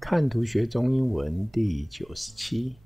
看图学中英文第九十七。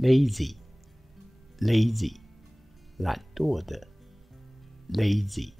lazy，lazy，懒惰的；lazy，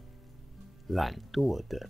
懒惰的。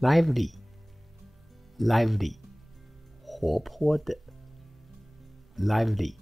lively，lively，活泼的；lively，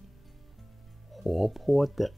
活泼的。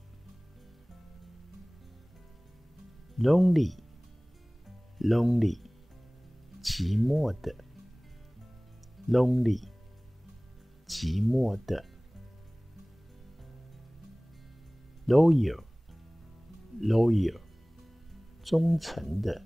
lonely，lonely。寂寞的，lonely，寂寞的，loyal，loyal，忠诚的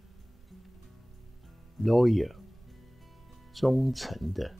，loyal，忠诚的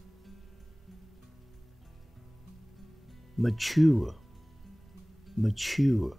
，mature，mature，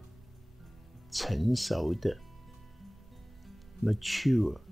成熟的，mature。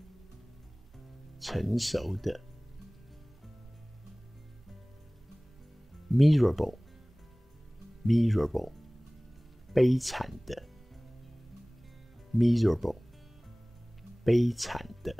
成熟的，miserable，miserable，悲惨的，miserable，悲惨的，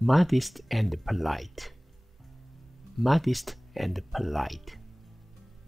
modest and polite，modest and polite，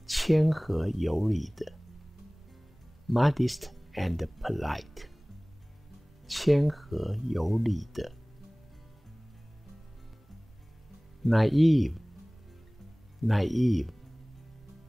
谦和有礼的，modest and polite。 谦和有礼的，naive，naive，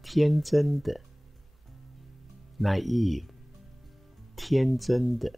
天真的，naive，天真的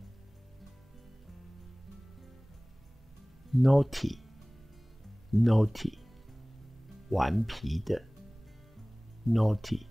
，naughty，naughty，顽皮的，naughty，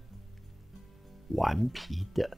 顽皮的。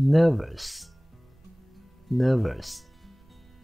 nervous, nervous，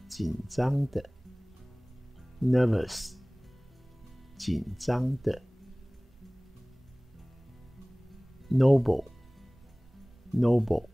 紧张的；nervous，紧张的；noble, noble，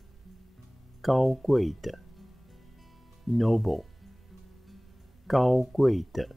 高贵的；noble，高贵的；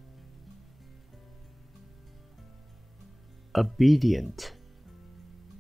obedient,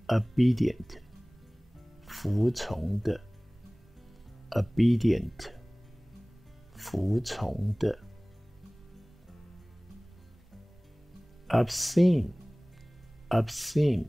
obedient，服从的。 obedient，服从的；obscene，obscene，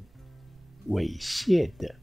猥亵的；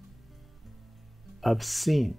obscene，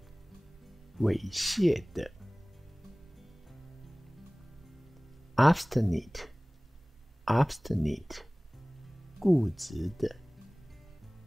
猥亵的；obstinate，obstinate，固执的；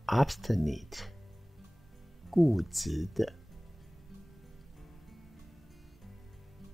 obstinate，固执的。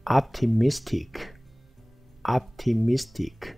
optimistic, optimistic,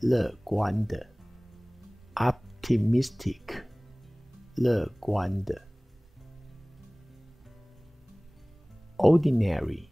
乐观的；optimistic，乐观的；ordinary,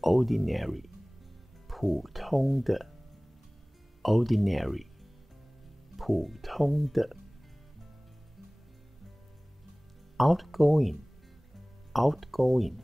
ordinary，普通的；ordinary，普通的；outgoing, outgoing。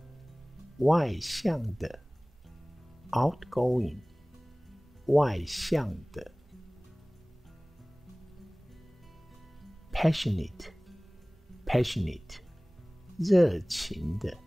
外向的，outgoing，外向的；passionate，passionate，热情的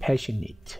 ；passionate，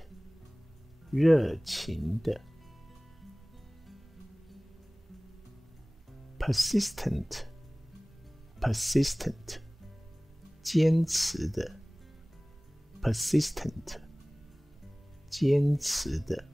热情的；persistent，persistent，坚持的；persistent。坚持的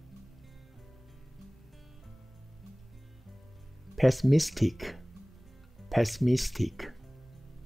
；pessimistic，pessimistic，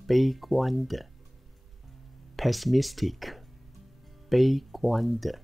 悲观的；pessimistic，悲观的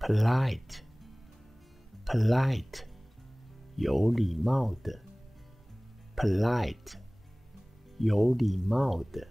；polite，polite，有礼貌的；polite，有礼貌的。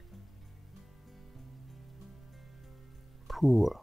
Poor,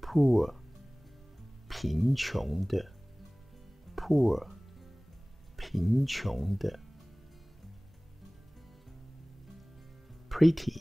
poor，贫穷的；poor，贫穷的；pretty,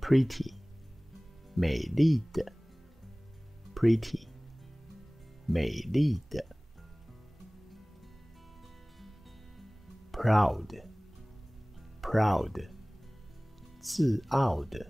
pretty，美丽的；pretty，美丽的；proud, proud，自傲的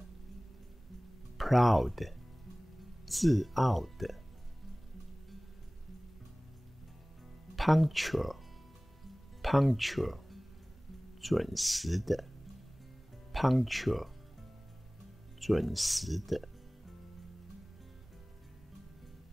；proud，自傲的；punctual，punctual，准时的；punctual，准时的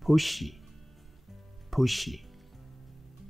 ；pushy，pushy，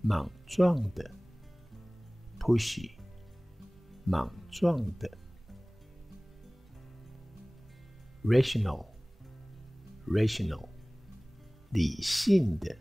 莽撞的；pushy。莽撞的；rational，rational，理性的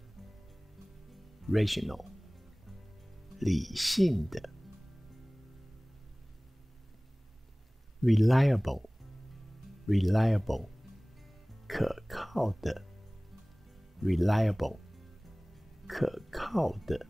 ；rational，理性的；reliable，reliable，可靠的；reliable，可靠的。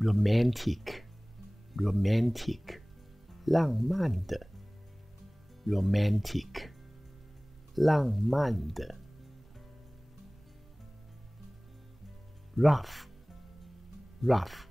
romantic, romantic，浪漫的 ；romantic，浪漫的；rough, rough，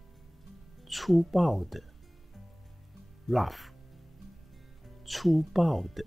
粗暴的；rough，粗暴的；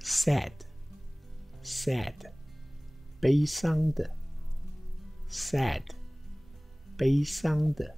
sad, sad，悲伤的。sad，悲伤的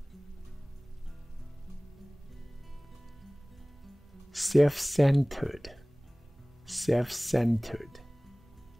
；self-centered，self-centered，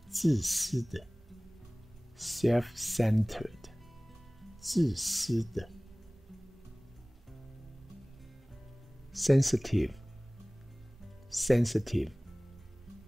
自私的；self-centered，自私的；sensitive，sensitive，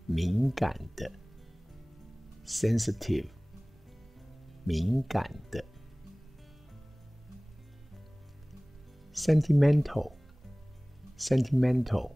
敏感的；sensitive。敏感的；sentimental，sentimental，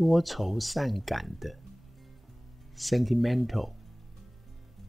多愁善感的；sentimental，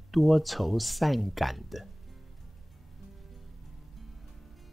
多愁善感的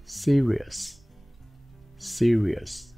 ；serious，serious，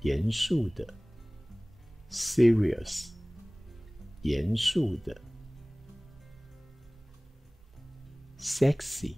严肃的；serious，严肃的。sexy,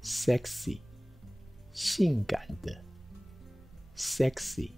sexy，性感的；sexy，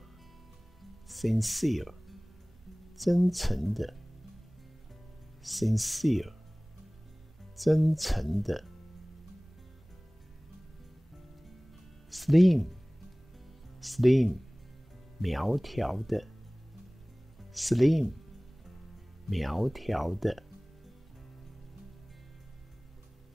sincere，真诚的；sincere，真诚的；slim，slim，苗条的；slim，苗条的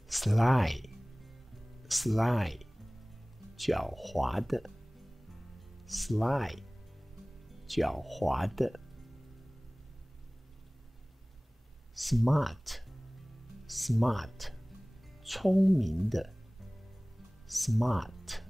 ；sly。sly，狡猾的；sly，狡猾的；smart，smart，聪明的；smart，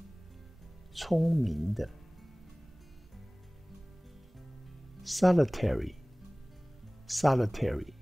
聪明的；solitary，solitary，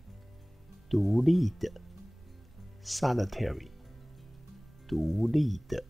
独立的；solitary。独立的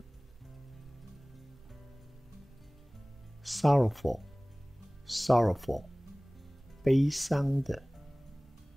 ，sorrowful ；sorrowful，sorrowful，悲伤的；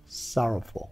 sorrowful，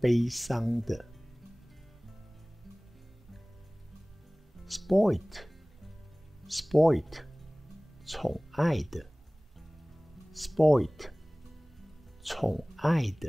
悲伤的；spoilt，spoilt，宠爱的；spoilt，宠爱的；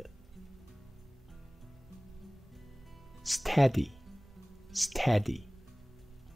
steady。steady，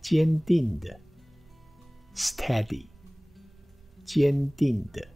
坚定的；steady， 坚定的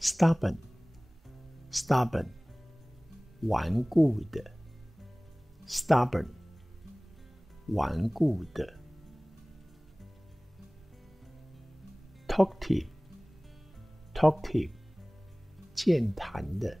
；stubborn，stubborn，顽固的；stubborn，顽固的；talkative，talkative，健谈的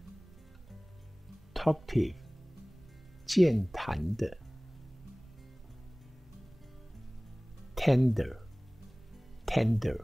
；talkative。健谈的，tender Tender，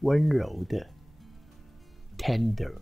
温柔的，tender，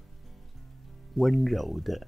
温柔的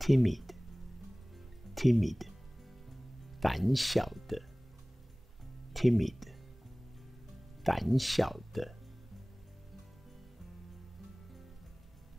，timid，timid，胆小的，timid，胆小的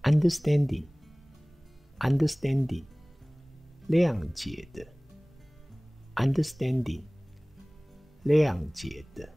，understanding，understanding，谅解的。understanding，谅解的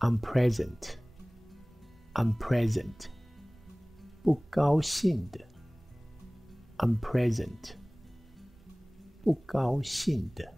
；unpleasant，unpleasant，不高兴的；unpleasant，不高兴的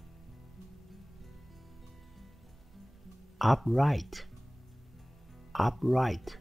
；upright，upright，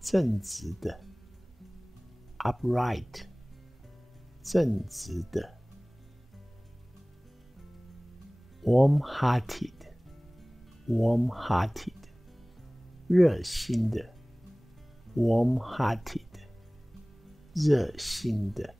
正直的；upright。正直的，warm-hearted，warm-hearted，热心的，warm-hearted，热心的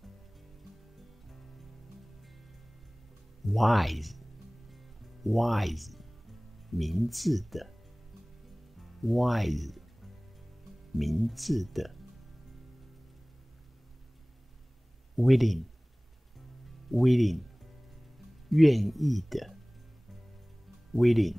，wise，wise，明智的，wise，明智的。willing, willing，愿意的，willing，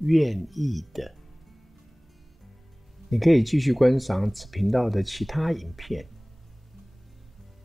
愿意的。你可以继续观赏此频道的其他影片，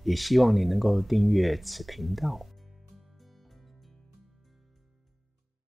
也希望你能够订阅此频道。